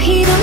torpedo